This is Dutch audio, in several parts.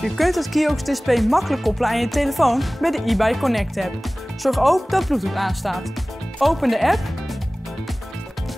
Je kunt het Kiox display makkelijk koppelen aan je telefoon met de eBay Connect app. Zorg ook dat Bluetooth aanstaat. Open de app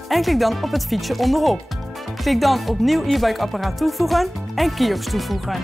en klik dan op het fietsje onderop. Klik dan op nieuw e-bike apparaat toevoegen en Kiox toevoegen.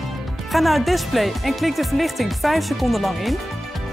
Ga naar het display en klik de verlichting 5 seconden lang in.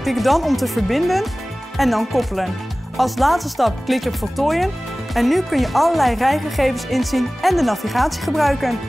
Klik dan om te verbinden en dan koppelen. Als laatste stap klik je op voltooien en nu kun je allerlei rijgegevens inzien en de navigatie gebruiken.